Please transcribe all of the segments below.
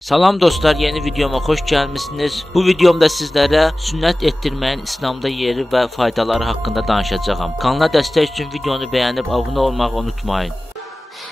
Salam dostlar, yeni videoma xoş gəlmisiniz. Bu videomda sizlərə sünnət etdirməyin İslamda yeri və faydaları haqqında danışacağam. Kanala dəstək üçün videonu bəyənib abunə olmağı unutmayın.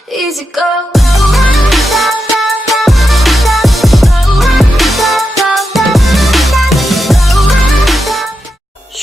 Easy go.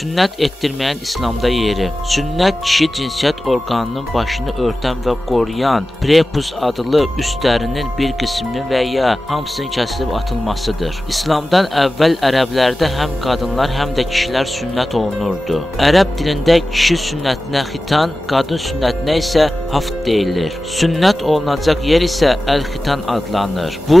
Sünnət etdirməyin İslamda yeri. Sünnət kişi cinsiyyət orqanının başını örtən və qoruyan prepus adlı üstlərinin bir qisminin və ya hamısının kəsilib atılmasıdır. İslamdan əvvəl ərəblərdə həm qadınlar, həm də kişilər sünnət olunurdu. Ərəb dilində kişi sünnətinə xitan, qadın sünnətinə isə haft deyilir. Sünnət olunacaq yer isə əl-xitan adlanır. Bu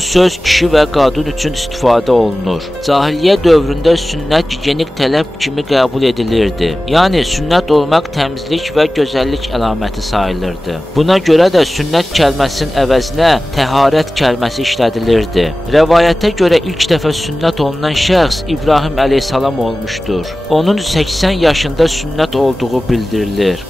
söz kişi və qadın üçün istifadə olunur. Cahiliyyə dövründə sünnət gigiyenik tələb kimi qəbul edilirdi. Yəni sünnət olmaq təmizlik və gözəllik əlaməti sayılırdı. Buna görə də sünnət kəlməsinin əvəzinə təharət kəlməsi işlədilirdi. Rəvayətə görə ilk dəfə sünnət olunan şəxs İbrahim əleyhissalam olmuşdur. Onun 80 yaşında sünnət olduğu bildirilir.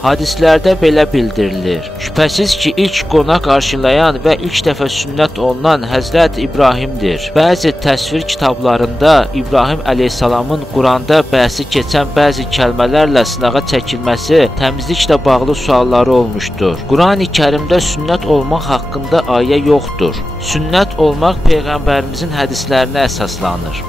Hadislərdə belə bildirilir. Şübhəsiz ki, ilk qonaq qarşılayan və ilk dəfə sünnət olunan Həzrət İbrahimdir. Bəzi təsvir kitablarında İbrahim əleyhissalamın Quranda bəhsi keçən bəzi kəlmələrlə sınağa çəkilməsi təmizliklə bağlı sualları olmuşdur. Qurani-Kərimdə sünnət olmaq haqqında ayə yoxdur. Sünnət olmaq peyğəmbərimizin hədislərinə əsaslanır.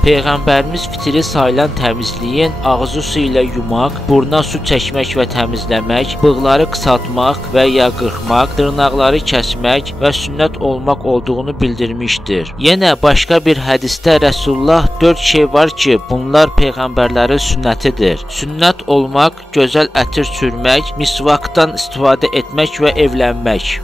Peyğəmbərimiz fitri sayılan təmizliyin ağzı su ilə yumaq, burna su çəkmək və təmizləmək, bığları qısaltmaq və ya qırxmaq, dırnaqları kəsmək və sünnət olmaq olduğunu bildirmişdir. Yenə başqa bir hədisdə Rəsulullah 4 şey var ki, bunlar peyğəmbərlərin sünnətidir. Sünnət olmaq, gözəl ətir sürmək, misvakdan istifadə etmək və evlənmək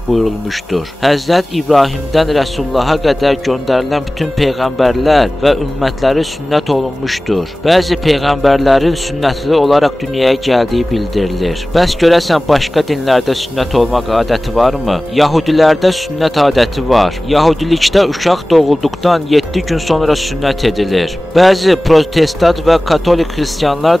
buyurulmuşdur. Həzrət İbrahimdən Rəsulullaha qədər göndərilən bütün peyğəmbərlər və ümmətləri sünnət olunmuşdur. Bəzi peyğəmbərlərin sünnətli olaraq dünyaya gəldiyi bildirilir. Bəs görəsən başqa dinlərdə sünnət olmaq adəti varmı? Yahudilərdə sünnət adəti var. Yahudilikdə uşaq doğulduqdan 7 gün sonra sünnət edilir. Bəzi protestant və katolik xristianlar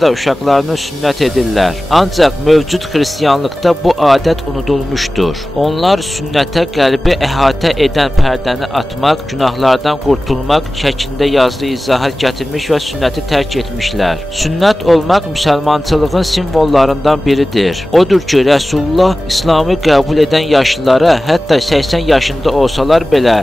da uşaqlarını sünnət edirlər. Ancaq mövcud xristianlıqda bu adət unudulmuşdur. Onlar sünnətə qəlbi əhatə edən pərdəni atmaq, günahlardan qurtulmaq şəklində yazılı izahat gətirmiş və sünnəti tərk etmişlər. Sünnət olmaq müsəlmançılığın simvollarından biridir. Odur ki, Rəsulullah İslamı qəbul edən yaşlılara, hətta 80 yaşında olsalar belə,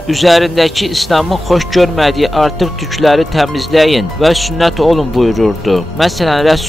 üzərindəki İslamın xoş görmədiyi artıq tükləri təmizləyin və sünnət olun buyururdu. Məsələn, Rəsulullah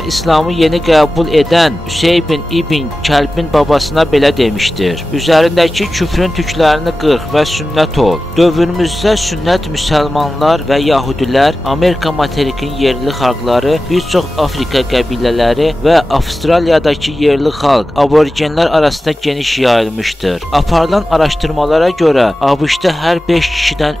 İslamı yeni qəbul edən Üseybin ibn Kəlbin babasına belə demişdir. Üzərindəki küfrün tüklərini qırx və sünnət ol. Dövrümüzdə sünnət müsəlmanlar və yahudilər, Amerika materikinin yerli xalqları, bir çox Afrika qəbilələri və Avstraliyadakı yerli xalq, aborigenlər arasında geniş yayılmışdır. Aparılan araşdırmalara görə ABŞ-da hər 5 kişidən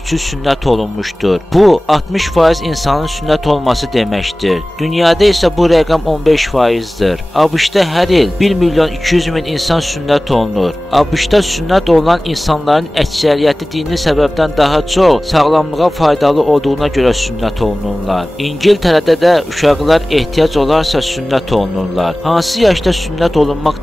3-ü sünnət olunmuşdur. Bu 60% insanın sünnət olması deməkdir. Dünyada isə bu rəqəm 15%dir. ABŞ-da hər il 1 milyon 200 min insan sünnət olunur. ABŞ-da sünnət olunan insanların əksəriyyəti dini səbəbdən daha çox sağlamlığa faydalı olduğuna görə sünnət olunurlar. İngiltərədə də uşaqlar ehtiyac olarsa sünnət olunurlar. Hansı yaşda sünnət olunmaq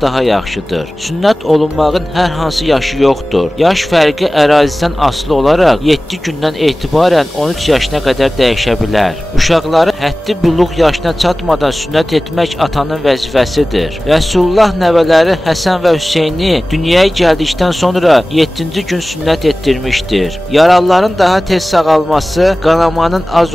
daha yaxşıdır? Sünnət olunmağın hər hansı yaşı yoxdur. Yaş fərqi ərazidən asılı olaraq 7 gündən etibarən 13 yaşına qədər dəyişə bilər. Uşaqları həddi buluq yaşına çatmadan sünnət etmək atanın vəzifəsidir. Rəsulullah nəvələri Həsən və Hüseyni dünyaya gəldikdən sonra 7-ci gün sünnət etdirmişdir. Yaralıların daha tez sağalması, qanamanın az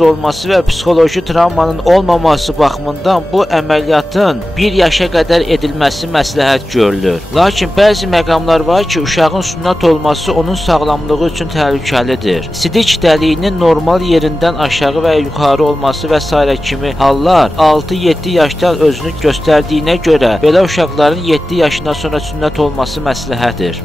olması və psixoloji travmanın olmaması baxımından bu əməliyyatın 1 yaşa qədər edilməsi məsləhət görülür. Lakin bəzi məqamlar var ki, uşağın sünnət olması onun sağlamlığı üçün təhlükəlidir. Sidik dəliyinin normal yerindən aşağı və yuxarı olması və s. kimi hallar 6-7 yaşda özünü göstərdiyinə görə belə uşaqların 7 yaşından sonra sünnət olması məsləhətdir.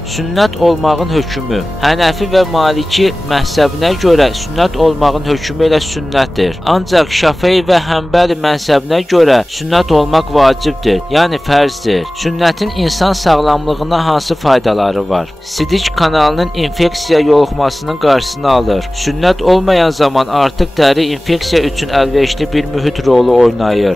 Sünnət olmağın hökmü Hənəfi və Maliki məhzəbinə görə sünnət olmağın hökmü elə sünnətdir. Ancaq Şafii və Həmbəli məzhəbinə görə sünnət olmaq vacibdir, yəni fərzdir. Sünnətin insan sağlamlığına hansı faydaları var? Sidik kanalının infeksiya yoluxmasının qarşısını alır. Sünnət olmayan zaman artıq dəri infeksiya üçün əlverişli bir mühit rolu oynayır.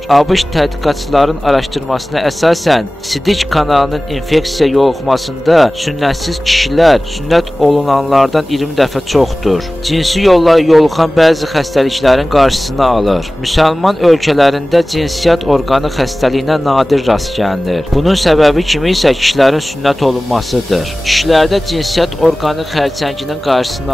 ABŞ tədqiqatçıların araşdırmasına əsasən sidik kanalının infeksiya yoluxmasında sünnətsiz kişilər sünnət olunanlardan 20 dəfə çoxdur. Cinsi yolla yoluxan bəzi xəstəliklərin qarşısını alır. Müsəlman ölkələrində cinsiyyət orqanı xəstəliyinə nadir rast gəlinir. Bunun səbəbi kimi isə kişilərin sünnət olunmasıdır. Kişilərdə cinsiyyət orqanı xərçənginin qarşısını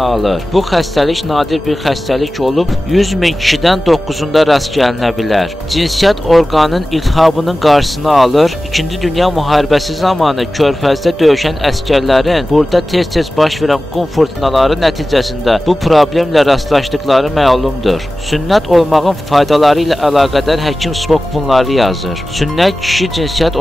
alır. Bu xəstəlik nadir bir xəstəlik olub 100 min kişidən 9-unda rast gəlinə bilər. Cinsiyyət orqanının iltihabının qarşısını alır. 2-ci Dünya müharibəsi zamanı körfəzdə döyüşən əsgərlərin burada tez-tez baş verən qum fırtınaları nəticəsində bu problemlə rastlaşdıkları məlumdur. Sünnət olmağın faydaları ilə əlaqədar həkim Spock bunları yazır. Sünnət kişi cinsiyyət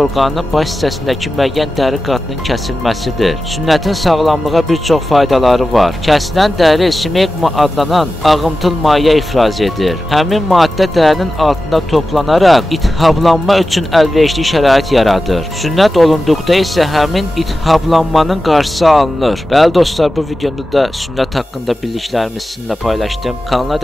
orqanının baş hissəsindəki müəyyən dəri qatının kəsilməsidir. Sünnətin sağlamlığa bir çox faydaları var. Kəsilən dəri smegma adlanan ağımtıl maye ifraz edir. Həmin maddə dərinin altında toplanaraq ittihablanma üçün əlverişli şərait yaradır. Sünnət olunduqda isə həmin ittihablanmanın qarşısı alınır. Bəli dostlar, bu videomda da sünnət haqqında bildiklərimi sizinlə paylaşdım. Kanala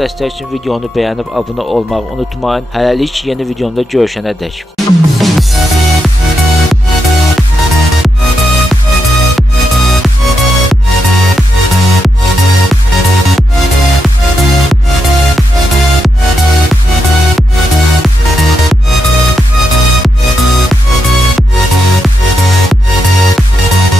dəstək üçün videonu bəyənib abunə olmağı unutmayın. Hələlik yeni videomda görüşənədək.